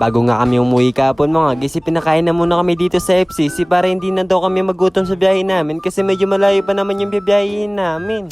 Bago nga kami umuwi kapon mga guys, pinakain na muna kami dito sa FCC para hindi na daw kami magutom sa biyahe namin kasi medyo malayo pa naman yung biyahein namin.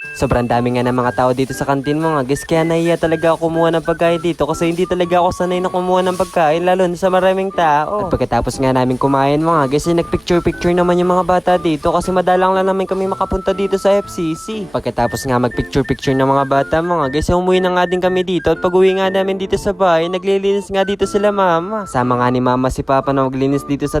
Sobrang dami nga ng mga tao dito sa kantin mga guys kaya nahiya talaga ako kumuha ng pagkain dito kasi hindi talaga ako sanay na kumuha ng pagkain lalo na sa maraming tao. At pagkatapos nga namin kumain mga guys ay nagpicture-picture naman yung mga bata dito kasi madalang lang namin kami makapunta dito sa FCC. Pagkatapos nga magpicture-picture ng mga bata mga guys ay umuwi na nga din kami dito at pag uwi nga namin dito sa bahay naglilinis nga dito sila mama. Sama nga ni mama si papa na maglinis dito sa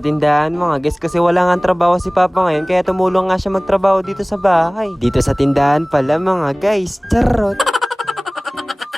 tindahan mga guys kasi wala nga trabaho si papa ngayon kaya tumulong nga siya magtrabaho dito sa bahay. Dito sa tindahan pala mga guys. Charot.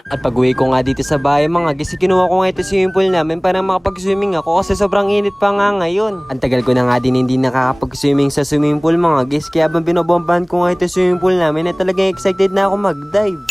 At pag uwi ko nga dito sa bahay mga guys, kinuha ko nga ito swimming pool namin para makapag-swimming ako kasi sobrang init pa nga ngayon. Ang tagal ko na nga din hindi nakakapag-swimming sa swimming pool mga guys, kaya habang binobombahan ko nga ito swimming pool namin, ay talagang excited na ako mag-dive.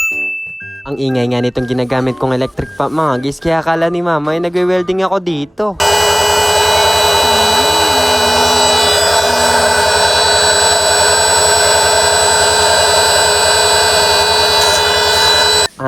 Ang ingay nga nitong ginagamit kong electric pump mga guys, kaya akala ni mama ay nag-welding ako dito.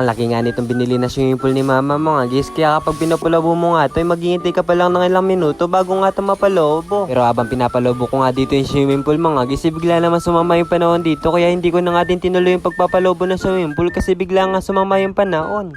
Ang laki nga nitong binili na swimming pool ni mama mga guys. Kaya kapag pinapalobo mo nga ito, ay maghihintay ka pa lang ng ilang minuto bago nga ito mapalobo. Pero habang pinapalobo ko nga dito yung swimming pool mga guys, eh, bigla naman sumama yung panahon dito. Kaya hindi ko na nga din tinuloy yung pagpapalobo ng swimming pool kasi bigla nga sumama yung panahon.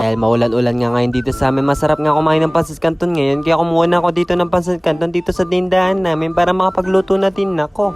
Dahil maulan-ulan nga ngayon dito sa amin, masarap nga kumain ng pansit canton ngayon. Kaya kumuha na ako dito ng pansit canton dito sa tindahan namin para makapagluto na din ako.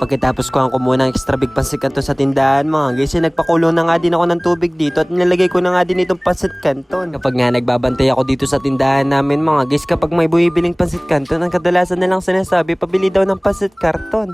Pagkatapos ko ang kumuha ng extra big pansit canton sa tindahan mga guys, eh, nagpakulo na nga din ako ng tubig dito at nilagay ko na nga din itong pansit canton. Kapag nga nagbabantay ako dito sa tindahan namin mga guys, kapag may bumibiling pansit canton, ang kadalasan na lang sinasabi, pabili daw ng pansit karton.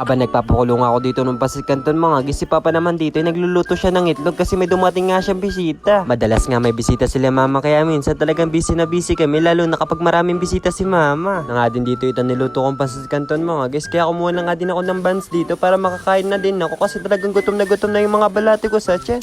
Aba nagpapakulong ako dito ng pansit canton mga guys, si Papa naman dito ay nagluluto siya ng itlog kasi may dumating nga siyang bisita. Madalas nga may bisita sila mama kaya minsan talagang busy na busy kami lalo na kapag maraming bisita si mama. Na nga din dito ito niluto kong pansit canton mga guys, kaya kumuha na nga din ako ng buns dito para makakain na din ako kasi talagang gutom na gutom na yung mga balati ko sa tiyan.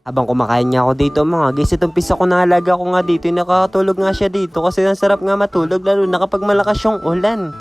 Habang kumakain niya ako dito mga guys, itong pisa ko na alaga ko nga dito, nakakatulog nga siya dito kasi ang sarap nga matulog lalo na kapag malakas yung ulan.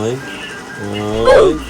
Oy. Oy.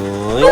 Oy.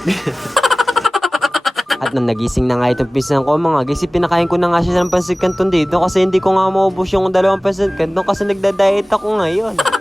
At nang nagising na nga itong pisang ko mga guys, pinakain ko na nga siya ng pansit canton dito kasi hindi ko nga maubos yung dalawang pansit canton kasi nagda-diet ako ngayon.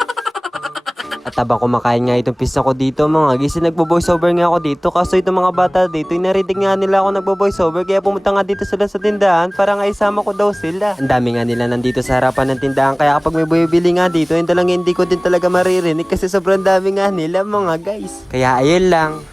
Habang kumakain nga itong pisa ko dito mga guys, nagbo-voice over nga ako dito kasi itong mga bata dito, inarinig nga nila ako nagbo-voice over kaya pumunta nga dito sila sa tindahan para nga isama ko daw sila. Ang dami nga nila nandito sa harapan ng tindahan kaya kapag may bumibili nga dito, hindi lang hindi ko din talaga maririnig kasi sobrang dami nga nila mga guys. Kaya ayun lang.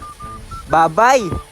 Bye-bye!